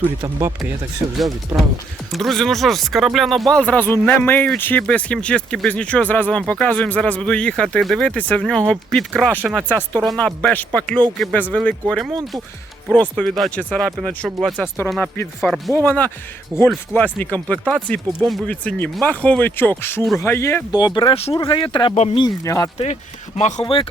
натурі там бабка, я так все взяв, відправив. Друзі, ну що ж, з корабля на бал, зразу не миючи, без хімчистки, без нічого, зразу вам показуємо. Зараз буду їхати дивитися. В нього підкрашена ця сторона без шпакльовки, без великого ремонту. Просто віддачі царапина, щоб була ця сторона підфарбована. Гольф в класній комплектації по бомбовій ціні. Маховичок шургає, добре шургає, треба міняти маховик,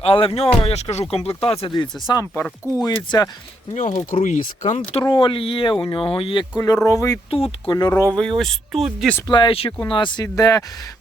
але в нього, я ж кажу, комплектація, дивіться, сам паркується, в нього круїз контроль є, у нього є кольоровий тут, кольоровий ось тут дисплейчик у нас іде.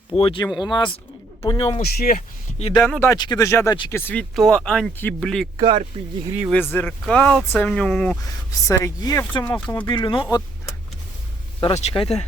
Потім у нас по ньому ще йде ну, датчики дождя, датчики світла, антиблікар, підігріви зеркал. Це в ньому все є в цьому автомобілі. Ну, от зараз чекайте.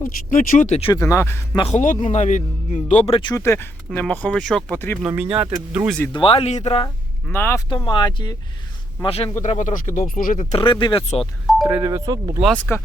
Ну, Ну, чути, чути. На, на холодну навіть добре чути. Маховичок потрібно міняти. Друзі, 2 літра на автоматі. Машинку треба трошки дообслужити. 3900. 3900, будь ласка,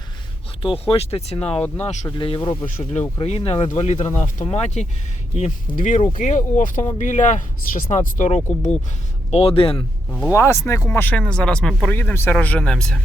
хто хочете, ціна одна, що для Європи, що для України, але 2 літра на автоматі. І дві руки у автомобіля. З 16-го року був один власник у машини. Зараз ми проїдемося, розженемося.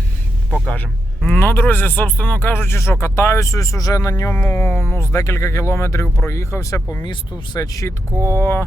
Покажемо. Ну, друзі, собственно кажучи, що катаюсь ось уже на ньому ну, з декілька кілометрів проїхався по місту, все чітко.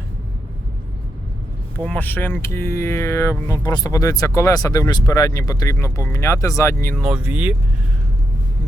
По машинки, ну просто подивіться, колеса, дивлюсь, передні потрібно поміняти, задні нові.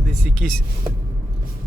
Десь якийсь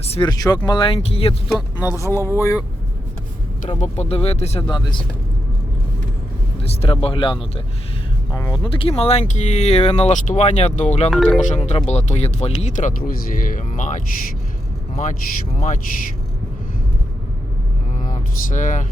свірчок маленький є тут над головою. Треба подивитися, да, десь. Десь треба глянути. От. Ну такі маленькі налаштування до оглянути машину треба було. То є 2 літра, друзі. Матч. Матч, матч. От, все.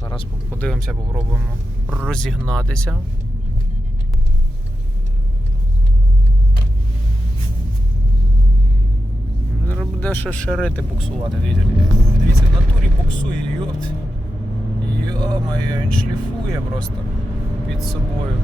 Зараз подивимося, попробуємо розігнатися. Зараз ще шерити буксувати. Дивіться, в натурі буксує, йот. Йо-моє, він шліфує просто під собою.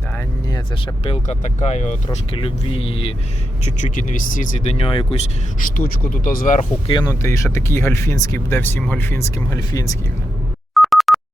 Та ні, це ще пилка така, його трошки любві і чуть-чуть інвестицій до нього якусь штучку тут зверху кинути. І ще такий гальфінський буде всім гальфінським гальфінський.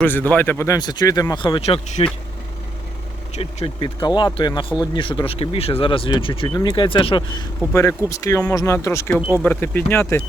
Друзі, давайте подивимося, чуєте, маховичок чуть-чуть чуть-чуть підкалатує, на холоднішу трошки більше, зараз його чуть-чуть. Ну, мені кажеться, що по перекупськи його можна трошки оберти підняти.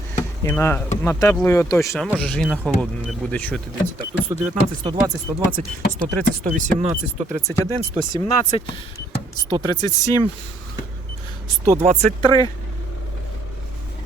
І на, на теплу його точно, а може ж і на холодну не буде чути. Дивіться, так, тут 119, 120, 120, 130, 118, 131, 117, 137, 123.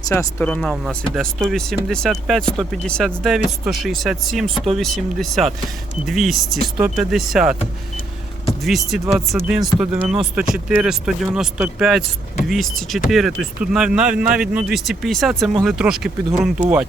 Ця сторона у нас іде 185, 159, 167, 180, 200, 150. 221, 194, 195, 204. Тобто тут навіть, навіть, навіть ну, 250 це могли трошки підґрунтувати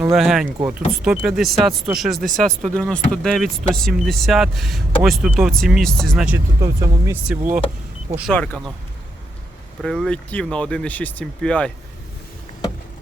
легенько. Тут 150, 160, 199, 170. Ось тут в цій місці, значить, тут в цьому місці було пошаркано. Прилетів на 1,6 MPI.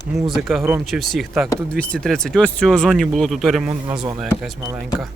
Музика громче всіх. Так, тут 230. Ось в цій зоні було тут ремонтна зона якась маленька.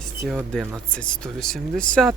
211, 180,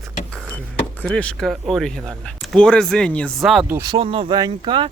кришка оригінальна. По резині ззаду, що новенька.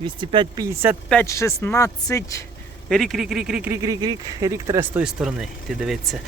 205, 55, 16. Рік, рік, рік, рік, рік, рік, рік. Рік треба з тої сторони. Ти дивиться.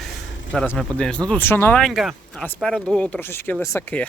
Зараз ми подивимось. Ну тут що новенька, а спереду трошечки лисаки.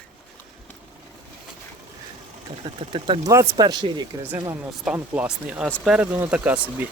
Так, так, так, так, так. 21 рік резина, ну стан класний, а спереду ну така собі.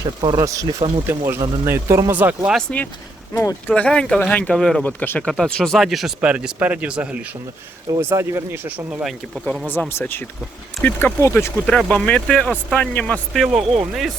Ще порозшліфанути можна на неї. Тормоза класні. Ну, легенька-легенька вироботка, ще катати, що ззаді, що спереді. Спереді взагалі, що ну, ось ззаді, верніше, що новенькі, по тормозам все чітко. Під капоточку треба мити. Останнє мастило. О, в неї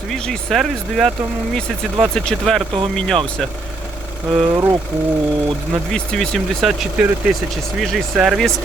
свіжий сервіс в 9 місяці 24-го мінявся. е, Року на 284 тисячі свіжий сервіс.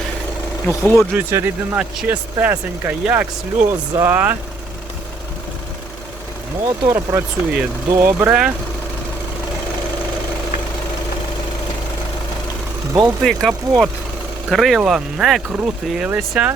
Охолоджується рідина чистесенька, як сльоза. Мотор працює добре. Болти, капот, крила не крутилися.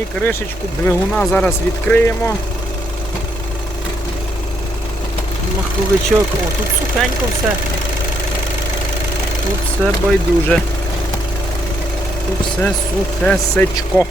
І кришечку двигуна зараз відкриємо. Маховичок. О, тут сухенько все. Тут все байдуже. Тут все сухесечко.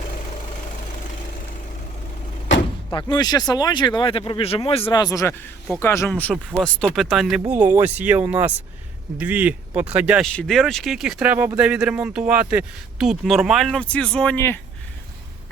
Так, ну і ще салончик, давайте пробіжимось зразу же, покажемо, щоб у вас 100 питань не було. Ось є у нас дві підходящі дирочки, яких треба буде відремонтувати. Тут нормально в цій зоні.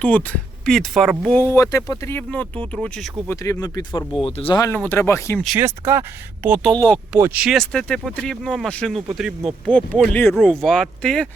Тут підфарбовувати потрібно, тут ручечку потрібно підфарбовувати. В загальному треба хімчистка, потолок почистити потрібно, машину потрібно пополірувати.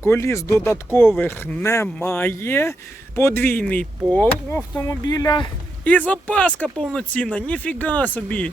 Коліс додаткових немає. Подвійний пол автомобіля. І запаска повноцінна, ніфіга собі.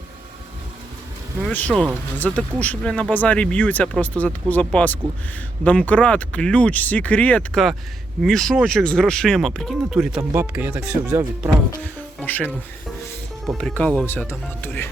Ну ви що, за таку блін, на базарі б'ються просто за таку запаску. Домкрат, ключ, секретка, мішочок з грошима. Прикинь, натурі там бабка, я так все взяв, відправив машину. Поприкалувався, а там в натурі.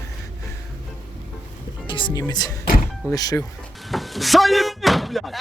Якийсь німець лишив. Заєбісь, блядь!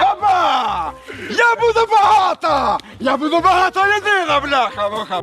Опа! Я буду багата! Я буду багата людина, бляха, муха!